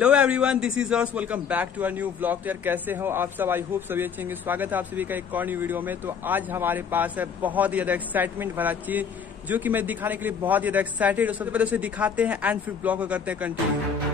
Everyone this is ours welcome back to our new blog यार, कैसे हो आप सब? आई होप सभी अच्छे होंगे। स्वागत है आप सभी का एक और न्यू वीडियो में। तो आज हमारे पास है बहुत ही ज़्यादा एक्साइटमेंट भरा चीज़, जो कि मैं दिखाने के लिए बहुत ही ज़्यादा एक्साइटेड हूँ। सबसे पहले उसे दिखाते हैं एंड फिर ब्लॉग करते हैं कंटिन्यू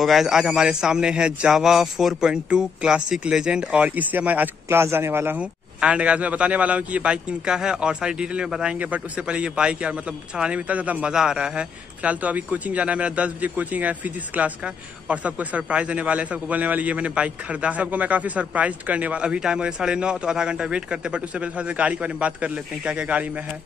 तो गैस आज हमारे सामने है जावा 4.2 क्लासिक लेजेंड और इससे मैं आज क्लास जाने वाला हूँ। एंड गैस मैं बताने वाला हूँ कि ये बाइक किनका है और सारी डिटेल में बताएँगे बट उससे पहले ये बाइक यार मतलब चलाने में इतना ज़्यादा मज़ा आ रहा है। फ़िलहाल तो अभी कोचिंग जाना है, मेरा दस बजे कोचिंग है फिजिक्स क्लास का और सबको सरप्राइज़ देने वाले हैं सबको बोलने वाले, ये मैंने बाइक खरीदा है। सबको मैं काफ़ी सरप्राइज़ करने वाला अभी टाइम हो गया साढ़े नौ तो आधा घंटा वेट करते हैं बट उससे पहले थोड़ा सा गाड़ी के बारे में बात कर लेते हैं क्या क्या गाड़ी में है।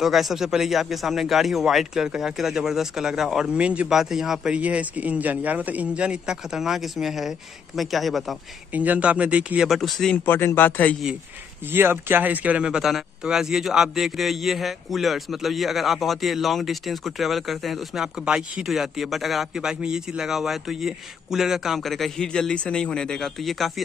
तो गाइस सबसे पहले ये आपके सामने गाड़ी है व्हाइट कलर का। यार, कितना ज़बरदस्त का लग रहा है। और मेन जो बात है यहाँ पर, ये है इसकी इंजन यार मतलब इंजन इतना खतरनाक इसमें है कि मैं क्या ही बताऊँ। इंजन तो आपने देख लिया बट उससे इम्पोर्टेंट बात है ये। ये अब क्या है इसके बारे में बताना है? तो गाइस ये जो आप देख रहे हो, ये है कूलर्स मतलब ये अगर आप बहुत ही लॉन्ग डिस्टेंस को ट्रेवल करते हैं तो उसमें आपकी बाइक हीट हो जाती है. बट अगर आपकी बाइक में ये चीज़ लगा हुआ है तो ये कूलर का काम करेगा. हीट जल्दी से नहीं होने देगा. तो ये काफ़ी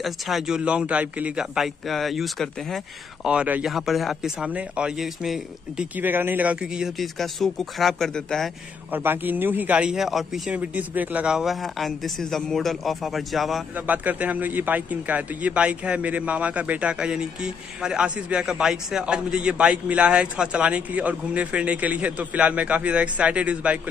अच्छा है जो लॉन्ग ड्राइव के लिए बाइक यूज़ करते हैं. और यहाँ पर है आपके सामने. और ये इसमें डिक्की वगैरह नहीं लगा क्योंकि ये सब चीज़ का शो को खराब कर देता है. और बाकी न्यू ही गाड़ी है, और पीछे में भी डिस्क ब्रेक लगा हुआ है. And this is the model of our Jawa बात करते हैं हम लोग, ये बाइक किनका है? तो ये बाइक है मेरे मामा का, बेटा का, यानी कि हमारे आशीष भैया का बाइक से आज मुझे ये बाइक मिला है थोड़ा चलाने के लिए और घूमने फिरने के लिए। तो फ़िलहाल मैं काफ़ी ज़्यादा एक्साइटेड इस बाइक को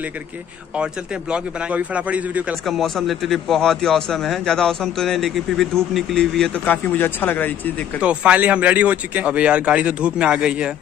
लेकर के। और चलते हैं ब्लॉग भी बनाएँगे। अभी फटाफट इस वीडियो का इसका मौसम लिटरली बहुत ही औसम है। ज़्यादा औसम तो नहीं, लेकिन फिर भी धूप निकली हुई है तो काफ़ी मुझे अच्छा लग रहा है ये चीज़ देखकर। तो फाइनली हम रेडी हो चुके हैं। अभी यार गाड़ी तो धूप में आ गई है।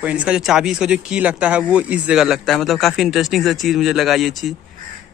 कोई इसका जो चाबी, इसका जो की लगता है, वो इस जगह लगता है। मतलब काफ़ी इंटरेस्टिंग सा चीज़ मुझे लगा ये चीज़।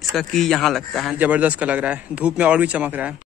इसका की यहाँ लगता है। ज़बरदस्त का लग रहा है। धूप में और भी चमक रहा है।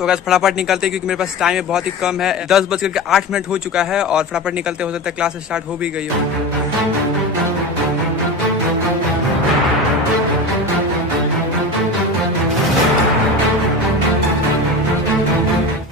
तो गैस फटाफट निकलते क्योंकि मेरे पास टाइम बहुत ही कम है। दस बज करके आठ मिनट हो चुका है और फटाफट निकलते हो सकता है क्लास स्टार्ट हो भी गई हो।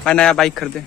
मैं नया बाइक खरीदे।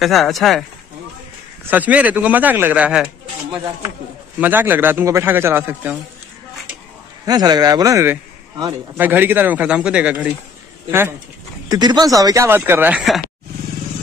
कैसा है? अच्छा है? सच में रे तुमको मज़ाक लग रहा है? मज़ाक लग रहा है तुमको बैठा कर चला सकते हो। अच्छा लग रहा है बोला ना रे। हाँ रे भाई घड़ी कितना में खरीदा? हमको देगा घड़ी। है? तो तिरपन सौ में क्या बात कर रहा है?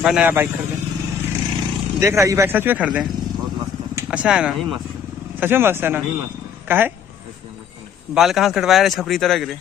भाई नया बाइक खरीदे। देख रहा है ये बाइक सच में खरीदे? बहुत मस्त है। अच्छा है ना? नहीं मस्त सच में मस्त है ना? नहीं मस्त का है? है। बाल कहाँ से कटवाया छपरी तरह गिरे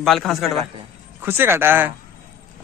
बाल कहाँ से कटवाया? खुद से काटा है?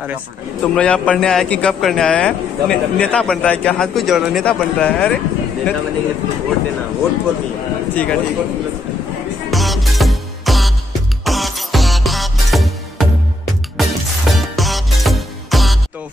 अरे तुम लोग यहाँ पढ़ने आए कि गप करने आए हैं? ने, नेता बन रहा है क्या? हाथ को जोड़ रहा है नेता बन रहा है अरे? नेता बनेंगे तुम वोट देना वोट फॉर मी ठीक है ठीक है।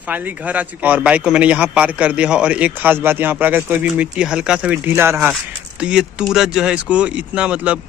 फाइनली घर आ चुके हैं। और बाइक को मैंने यहाँ पार्क कर दिया और एक खास बात यहाँ पर अगर कोई भी मिट्टी हल्का सा भी ढीला रहा तो ये तुरंत जो है इसको इतना मतलब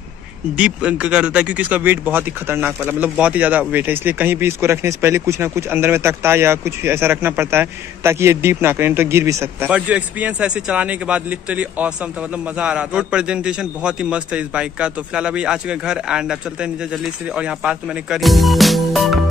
डीप कर देता है क्योंकि इसका वेट बहुत ही खतरनाक वाला मतलब बहुत ही ज़्यादा वेट है। इसलिए कहीं भी इसको रखने से पहले कुछ ना कुछ अंदर में तख्ता या कुछ ऐसा रखना पड़ता है ताकि ये डीप ना करें तो गिर भी सकता है। बट जो एक्सपीरियंस है ऐसे चलाने के बाद लिटरली औसम था मतलब मज़ा आ रहा था। रोड प्रेजेंटेशन बहुत ही मस्त है इस बाइक का। तो फ़िलहाल अभी आ चुके घर एंड अब चलते हैं नीचे जल्दी से और यहाँ पार्क तो मैंने कर ही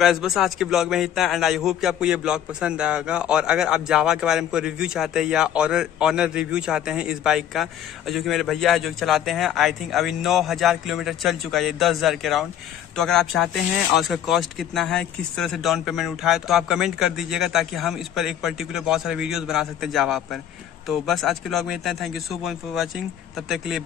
तो बस आज के ब्लॉग में इतना एंड आई होप कि आपको ये ब्लॉग पसंद आएगा। और अगर आप जावा के बारे में कोई रिव्यू चाहते हैं या ऑनर ऑनर रिव्यू चाहते हैं इस बाइक का, जो कि मेरे भैया है, जो चलाते हैं आई थिंक अभी 9000 किलोमीटर चल चुका है ये 10000 के राउंड तो अगर आप चाहते हैं, और उसका कॉस्ट कितना है, किस तरह से डाउन पेमेंट उठाए तो आप कमेंट कर दीजिएगा, ताकि हम इस पर एक पर्टिकुलर बहुत सारे वीडियोज़ बना सकते हैं जावा पर। तो बस आज के ब्लॉग में इतना। Thank you so much for watching तब तक के लिए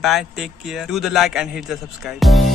bye take care do the like and hit the subscribe